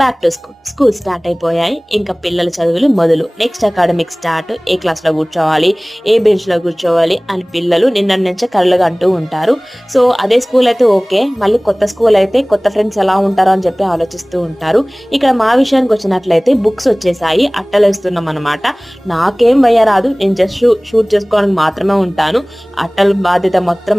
Back to school school start అయిపోయాయి. ఇంకా పిల్లల చదువులు మొదలు. నెక్స్ట్ అకాడమిక్ స్టార్ట్ ఏ క్లాస్లో కూర్చోవాలి ఏ బెంచ్లో కూర్చోవాలి అని పిల్లలు నిన్న నుంచే కళ్ళుగా అంటూ ఉంటారు. సో అదే స్కూల్ అయితే ఓకే మళ్ళీ కొత్త స్కూల్ అయితే కొత్త ఫ్రెండ్స్ ఎలా ఉంటారో అని చెప్పి ఆలోచిస్తూ ఉంటారు. ఇక్కడ మా విషయానికి వచ్చినట్లయితే బుక్స్ వచ్చేసాయి. అట్టలు వేస్తున్నాం అనమాట నాకేం భయ రాదు. నేను జస్ట్ షూట్ చేసుకోవడానికి మాత్రమే ఉంటాను. అట్టల బాధ్యత మొత్తం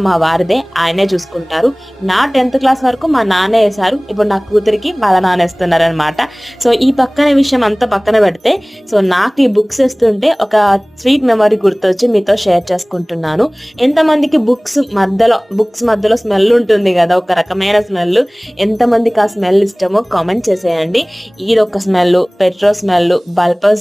మా వారిదే. ఆయనే చూసుకుంటారు. నా టెన్త్ క్లాస్ వరకు మా నాన్నే వేశారు. ఇప్పుడు నా కూతురికి వాళ్ళ నాన్న వేస్తున్నారు అనమాట సో ఈ పక్కన విషయం అంతా పక్కన పెడితే సో నాకు ఈ బుక్స్ ఇస్తుంటే ఒక స్వీట్ మెమరీ గుర్తొచ్చి మీతో షేర్ చేసుకుంటున్నాను. ఎంతమందికి బుక్స్ మధ్యలో బుక్స్ మధ్యలో స్మెల్ ఉంటుంది కదా ఒక రకమైన స్మెల్. ఎంతమందికి ఆ స్మెల్ ఇష్టమో కామెంట్ చేసేయండి. ఇది ఒక స్మెల్ పెట్రోల్ స్మెల్ బల్బర్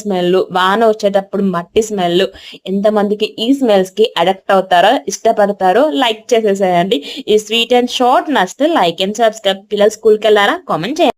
స్మెల్ వాన వచ్చేటప్పుడు మట్టి స్మెల్ ఎంతమందికి ఈ స్మెల్స్కి అడక్ట్ అవుతారో ఇష్టపడతారో లైక్ చేసేసేయండి. ఈ స్వీట్ అండ్ షార్ట్ నచ్చితే లైక్ అండ్ సబ్స్క్రైబ్. పిల్లలు స్కూల్కి వెళ్ళారా కామెంట్ చేయండి.